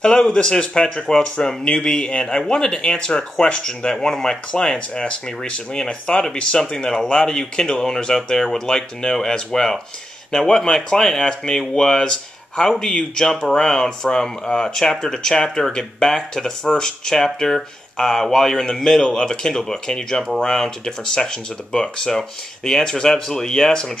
Hello, this is Patric Welch from Noobie, and I wanted to answer a question that one of my clients asked me recently, and I thought it'd be something that a lot of you Kindle owners out there would like to know as well. Now, what my client asked me was, how do you jump around from uh, chapter to chapter or get back to the first chapter uh, while you're in the middle of a Kindle book? Can you jump around to different sections of the book? So the answer is absolutely yes. I'm going to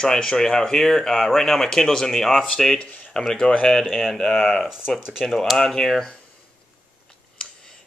try and show you how here. Uh, right now my Kindle's in the off state. I'm going to go ahead and uh, flip the Kindle on here.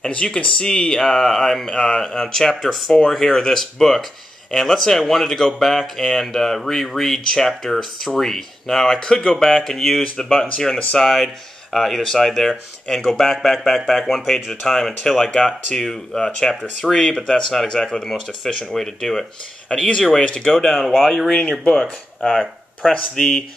And as you can see, uh, I'm uh, on chapter 4 here of this book. And let's say I wanted to go back and uh, reread chapter 3. Now I could go back and use the buttons here on the side uh, either side there, and go back, back, back, back, one page at a time until I got to uh, chapter 3, but that's not exactly the most efficient way to do it. An easier way is to go down while you're reading your book, uh, press the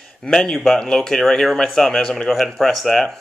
menu button located right here where my thumb is. I'm going to go ahead and press that.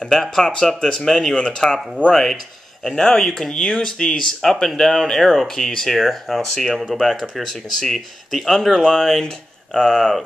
And that pops up this menu in the top right. And now you can use these up and down arrow keys here. I'll see, I'm going to go back up here so you can see the underlined uh,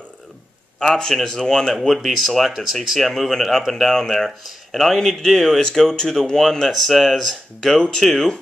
option is the one that would be selected. So you can see I'm moving it up and down there. And all you need to do is go to the one that says Go To.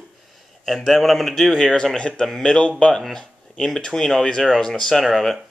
And then what I'm going to do here is I'm going to hit the middle button in between all these arrows in the center of it.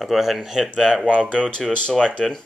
I'll go ahead and hit that while Go To is selected.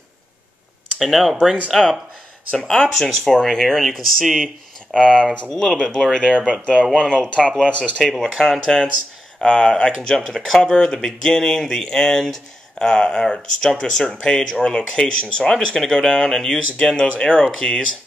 And now it brings up some options for me here. And you can see uh, it's a little bit blurry there, but the one on the top left says Table of Contents. Uh, I can jump to the cover, the beginning, the end, uh, or jump to a certain page or location. So I'm just going to go down and use again those arrow keys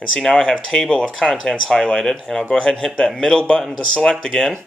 and see now I have table of contents highlighted and I'll go ahead and hit that middle button to select again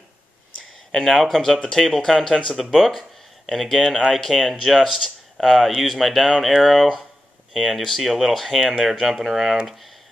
and now comes up the table contents of the book and again I can just uh, use my down arrow and you'll see a little hand there jumping around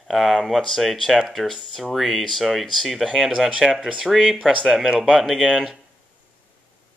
um, let's say chapter 3 so you can see the hand is on chapter 3 press that middle button again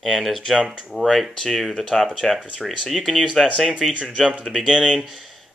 and has jumped right to the top of chapter 3. So you can use that same feature to jump to the beginning,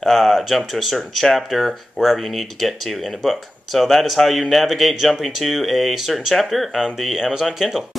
uh, jump to a certain chapter, wherever you need to get to in a book. So that is how you navigate jumping to a certain chapter on the Amazon Kindle.